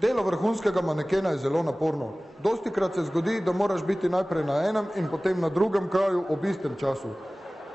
Delo vrhunskega manekena je zelo naporno. Dosti krat se zgodi, da moraš biti najprej na enem in potem na drugem kraju ob istem času.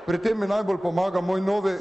Pri tem mi najbolj pomaga moj novi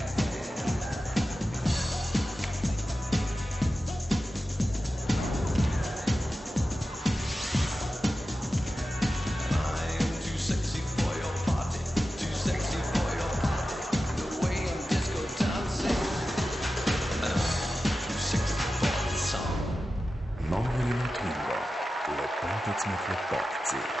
Landungsmittel Bodensee.